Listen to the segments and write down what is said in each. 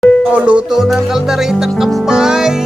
Oh, luto ng kaldaritang kambay.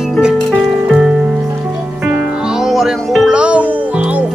Oh, wari ang ulaw. Oh.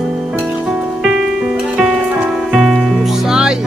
Usay.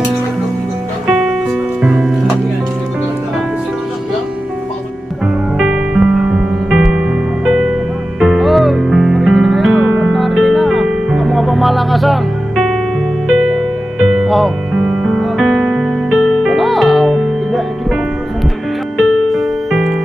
Hoy,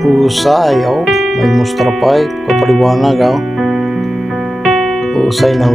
Husay, oh. May mustra pa eh. Papaliwanag, oh. Husay na.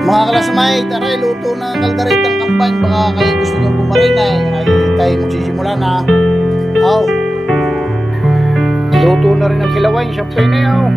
Mga kalasmay, taray, luto na ang kaldaritang kampany. Baka kayo gusto nyo pumarin ay, ay tayo magsisimula na. Oh. Luto na rin ang kilaway. Siyempre na yun.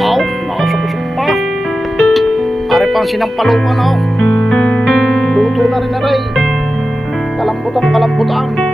Oh. Nakasapusok pa. Are pang sinampalukan, oh. Luto na rin na rin. Kalambutan, kalambutan.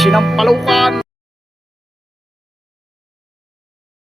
Sinampalukan.